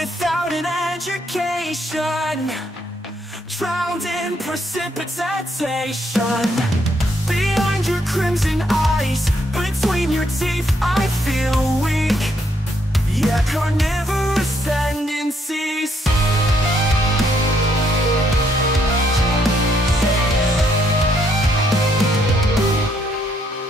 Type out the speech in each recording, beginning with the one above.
without an education. Drowned in precipitation. Behind your crimson eyes Between your teeth I feel weak. Yeah, carnivorous tendencies.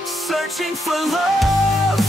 Searching for love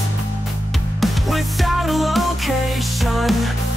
Without a location.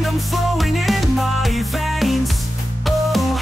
Venom flowing in my veins. Oh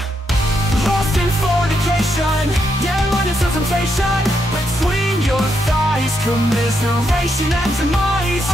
Lost in fornication. Yeah, running some temptation Between your thighs Commiseration and demise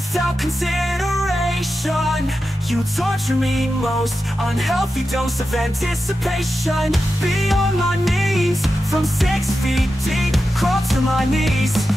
Without consideration You torture me most. Unhealthy dose of anticipation. Be on my knees From six feet deep Crawl to my knees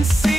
and.